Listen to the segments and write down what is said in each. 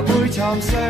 一杯残剩，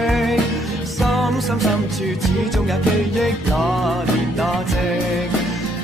深深深处始终也记忆那年那夕，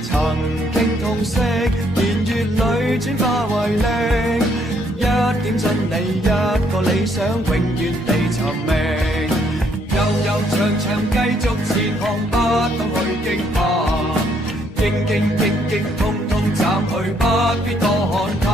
曾经痛惜，年月里转化为力，一点真理，一个理想，永远地寻觅，悠悠长长，继续前行，不懂去惊怕，惊惊惊惊，通通斩去，不必多看。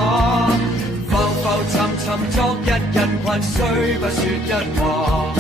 沉昨日人怨，虽不说一句话，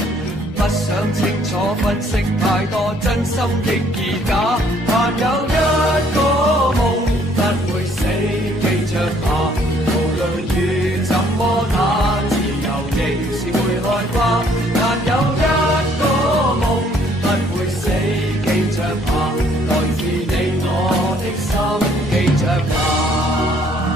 不想清楚分析太多，真心的而假。盼有一个。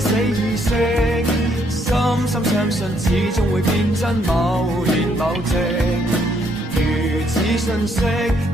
死意识，深深相信，始终会变真。某年某夕，如此信息，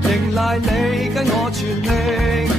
仍赖你跟我全力，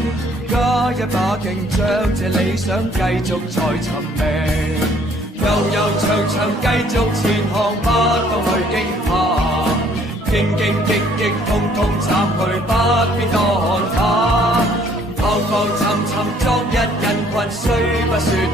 加一把劲，将这理想继续再寻觅。悠悠长长，继续前行，不去惊怕，兢兢兢兢通通斩去，不必多看他。浮浮沉沉，昨日人群虽不算。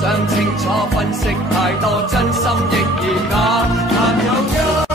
想清楚，分析太多，真心亦如假，但有一。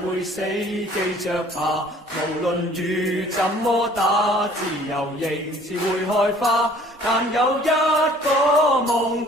不会死，记着吧。无论雨怎么打，自由仍是会开花。但有一个梦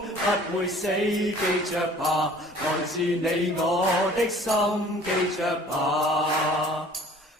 不会死，记着吧。来自你我的心，记着吧。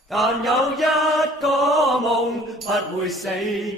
但有一个梦不会死，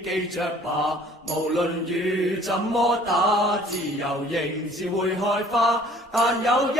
记着吧。无论雨怎么打，自由仍是会开花。但有一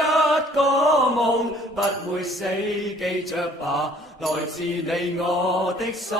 个梦不会死，记着吧，来自你我的心，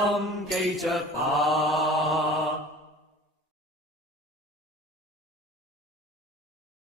记着吧。